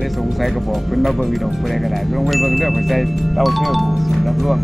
เลยสงสัยก็บอกเพิ่นมาเบิ่งอีดอกผู้ใดก็ได้ลงไปเบิ่งเด้อข่อยใส่เต้าเทื่อบูสูตรรับร่วง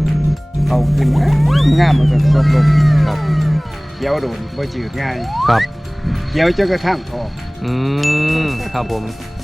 เขาขึ้นงามงามมันก็ซบลงครับเขียวโดนบ่จืดง่ายครับเขียวจนกระทั่งทองอืมครับผม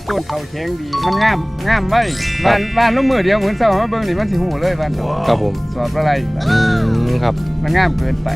ต้นเขาแข็งดีมันงามงามไว้บ้านบ้านลงมือเดียวเหมือนเช้ามาเบิ่งนี่มันสิฮู้เลยบ้านดอกครับผมสอบอะไรบ้านอืมครับมันงามเกินไป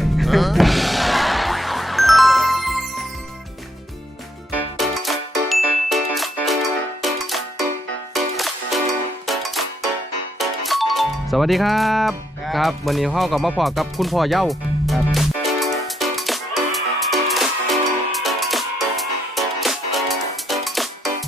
สวัสดีครับครับ ครับวันนี้พ่อกับมาพอกับคุณพ่อเย้าครับ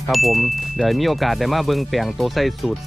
ครับผมเดี๋ยวมีโอกาสได้มาเบิ่งแปลงตัวใส่สูตร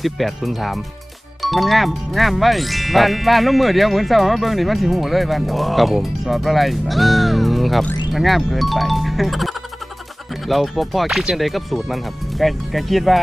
1803 มันงามงามไว้บ้านบ้านลงมือเดียวเหมือนเช้ามาเบิ่งนี่มันสิฮู้เลยบ้านดอกครับผมสอบอะไรบ้านอืมครับ มันงามเกินไป เราพ่อพ่อคิดยังไงกับสูตรมันครับ ก็ก็คิดว่า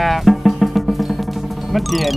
มันเปลี่ยน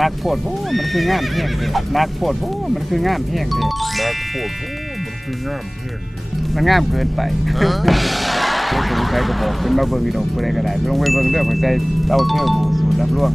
นักโพดโอ้มันคืองามเพียงเลยนักโพดโอ้มันคืองามเพียงเลยนักโทษโอ้มันคืองามเพียงเลยมันงามเกินไปเลยสงสัยก็บอกเพิ่นมาเบิ่งอีดอกผู้ใดก็ได้ลงไปเบิ่งเด้อข่อยใส่เต้าเทื่อบูสูตรรับร่วง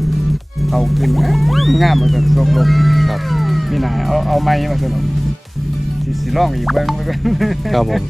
เขาขึ้นงามงามมันก็ซบลงครับมีหนาเอาเอาไม้มาสนุกสิสิร้องอีกเบิ่งเบิ่งครับผม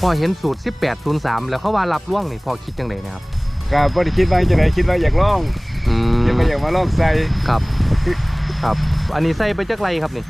พ่อเห็นสูตร 1803 แล้วเขาว่ารับล่วงนี่พ่อคิดยังไงนะครับก็บ่ได้คิดว่าจะไหนคิดว่าอยากลองอืมคิดว่าอยากมาลองใส่ครับ ครับ อันนี้ใส่ไปจักไรครับนี่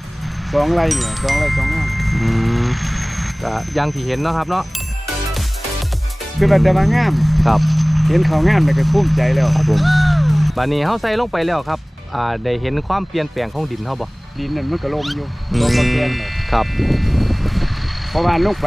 สองไรเนี่ยสองไรสองงามอืมก็อยังที่เห็นเนาะครับเนาะคือว่าแต่ว่างาม ครับเห็นเขางามแล้วก็ภูมิใจแล้วครับผมบัดนี้เฮาใส่ลงไปแล้วครับอ่าได้เห็นความเปลี่ยนแปลงของดินเฮาบ่ดินนั่นมันก็ลมอยู่อืมลมบ่แก่นหรอกครับ เพราะว่าลงไป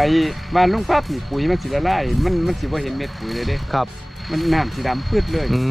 บ้านลงปั๊บนี่ปุ๋ยมันสิละลายมันมันสิบ่เห็นเม็ดปุ๋ยเลยเด้ ครับ มันน้ำสีดำพืดเลยอื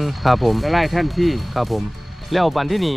มครับผม ละลายทันทีครับผม แล้วบันที่นี่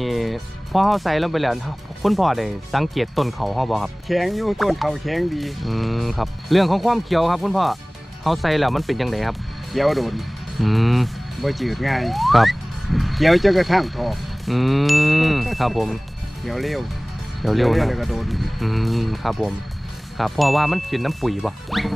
พอเฮาใส่ลงไปแล้วคุณพ่อได้สังเกตต้นเขาเฮาบ่ครับ แข็งอยู่ต้นเขาแข็งดีอืมครับ เรื่องของความเขียวครับคุณพ่อเฮาใส่แล้วมันเป็นจังไดครับ เขียวโดนอืม บ่จืดง่ายครับ เขียวจนกระทั่งทองอืม ครับผมเขียวเร็วเดี๋ยวเร็วนะแล้วก็โดน อืม ครับผม ครับเพราะว่ามันเป็นน้ำปุ๋ยบ่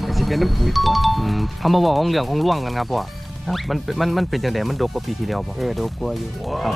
ก็สิเป็นน้ำปุ๋ยตัวอืมเอามาบอกของเรื่องของร่วงกันครับพ่อครับมันเป็นมันมันเป็นจังไดมันดกกว่าปีที่แล้วบ่เออโดกลัวอยู่ครับ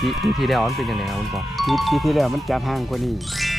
ปีปีที่แล้วมันเป็นจังไดครับคุณพ่อ ปีปีที่แล้วมันจับห่างกว่านี้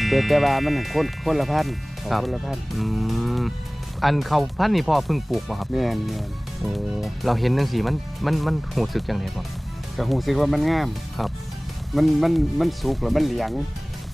แต่แต่ว่ามันคนคนละพันธุ์ของครับ คนละพันธุ์อืมอันเขาพันธุ์นี่พ่อเพิ่งปลูกบ่ครับ แม่นแม่นโอ้เราเห็นจังซี่มันมันมันหูสึกจังไดพ่อ ก็ฮู้สึกว่ามันงามครับ มันมันมันสุกแล้วมันเหลียง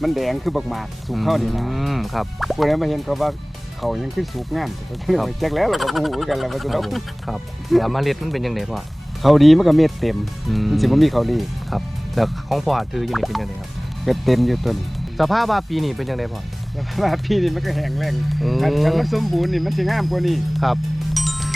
มันแดงคือบักหมากสุกเข้านี่นะอืมครับผู้ใดมาเห็นเขาว่าเขายังคือสุกงามแต่ก็เลยครับว่าจักแล้วเราก็บ่ฮู้คือกันแล้วว่าจะครัต้บองผมครับแล้วเมล็ดมันเป็นจังไดพ่อเขาดีมันก็เม็ดเต็มอืมมันสิบ่มีเขาดีครับแล้วของพ่อถืออยู่นี่เป็นจังไดครับเม็ดเต็มอยู่ตัวนี้สภาพว่าปีนี้เป็นจังไดพ่อแต่ว่าพี่นี่มันก็แห้งแล้งอืมคันคันมันสมบูรณ์นี่มันสิงามกว่านี้ครับ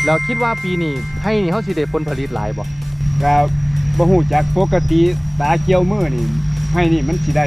แล้วคิดว่าปีนี้ให้นี่เฮาสิได้ผลผลิตหลายบ่ก็บ่ฮู้จักปกติตาเกี่ยวมือนี่ให้นี่มันสิได้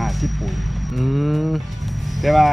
50ปุ๋ยอืมแต่ว่า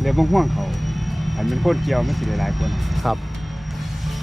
เรื่องบ่ห่วงเขาอันเป็นคนเกี่ยวมันสิได้หลายกว่านั้นครับ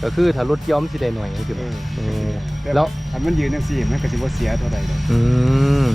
ก็คือถ้ารถย้อมสิได้หน่อยจังซี่เอบ่อเออแต่แล้วอันมันยืนจังซี่มันก็สิบ่เสียเท่าใดดอกอืม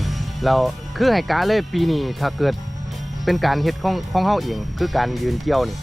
เราคือให้การเลยปีนี้ถ้าเกิดเป็นการเฮ็ดของของเฮาเองคือการยืนเกี่ยวนี่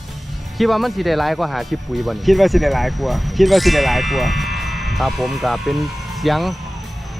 คิดว่ามันสิได้หลายกว่า50ปุ๋ยบ่นี่ คิดว่าสิได้หลายกว่า คิดว่าสิได้หลายกว่า ครับผมก็เป็นเสียง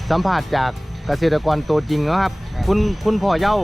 สัมภาษณ์จาก เกษตรกรตัวจริงเนาะครับ คุณคุณพ่อเย้า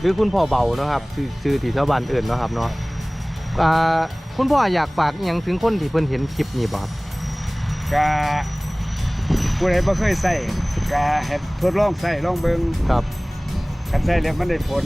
หรือคุณพ่อเบาเนาะครับชื่อชื่อที่ชาวบ้านเอื่นเนาะครับเนาะอ่าคุณพ่ออยากฝากอหยังถึงคนที่เพิ่นเห็นคลิปนี้บ่ครับก็ผู้ใดบ่เคยใส่ก็ให้ทดลองใส่ลองเบิ่งครับคันใส่แล้วมันได้ผล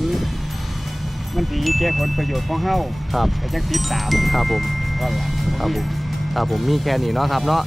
มันดีแก่ผลประโยชน์ของเฮาครับก็จังติดตามครับผม ว่าล่ะครับผม ครับผมมีแค่นี้เนาะครับเนาะ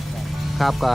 ครับก็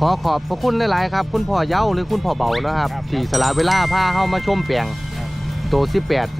ขอขอบพระคุณหลายๆครับ คุณพ่อเย้าหรือคุณพ่อเบานะครับที่สละเวลาพาเข้ามาชมแปลงครับ โต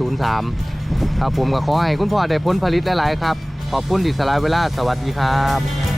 1803 ครับผมก็ขอให้คุณพ่อได้ผลผลิตหลายๆครับ ขอบคุณที่สละเวลาสวัสดีครับ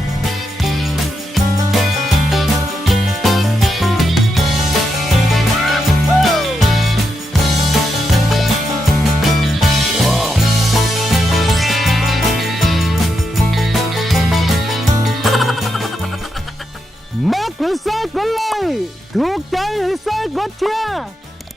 ถูกใจให้ใส่กดเชียร์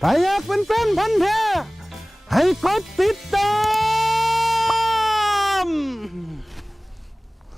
ถ้าอยากเป็นแฟนพันธ์แท้ให้กดติดต